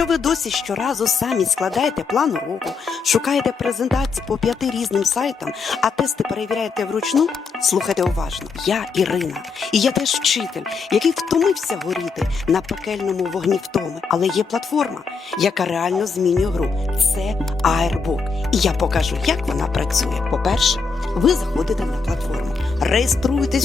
Якщо ви досі щоразу самі складаєте план уроку, шукаєте презентації по п'яти різним сайтам, а тести перевіряєте вручну, слухайте уважно. Я Ірина, і я теж вчитель, який втомився горіти на пекельному вогні втоми. Але є платформа, яка реально змінює гру. Це Airbook. І я покажу, як вона працює. По-перше, ви заходите на платформу, реєструєтесь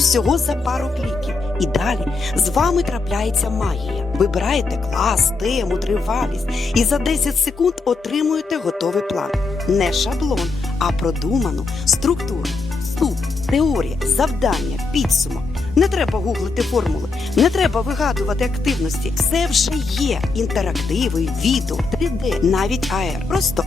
всього за пару кліків. І далі з вами трапляється магія. Вибираєте клас, тему, тривалість і за 10 секунд отримуєте готовий план. Не шаблон, а продуману структуру, вступ, теорія, завдання, підсумок. Не треба гуглити формули, не треба вигадувати активності. Все вже є. Інтерактиви, відео, 3D, навіть АР. Просто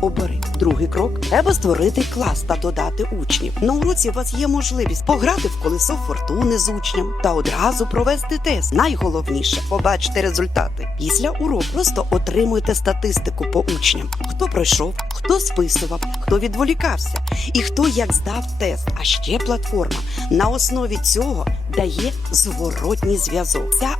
обери. Другий крок треба створити клас та додати учнів. На уроці у вас є можливість пограти в колесо фортуни з учнем та одразу провести тест. Найголовніше побачити результати. Після уроку просто отримуйте статистику по учням. Хто пройшов, хто списував, хто відволікався і хто як здав тест. А ще платформа на основі цього дає зворотній зв'язок. Ця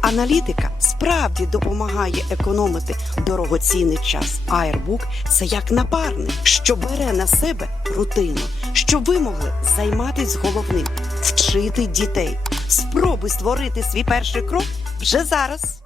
аналітика справді допомагає економити дорогоцінний час. Airbook – це як напарник, що бере на себе рутину, щоб ви могли займатись головним вчити дітей. Спробуй створити свій перший крок вже зараз.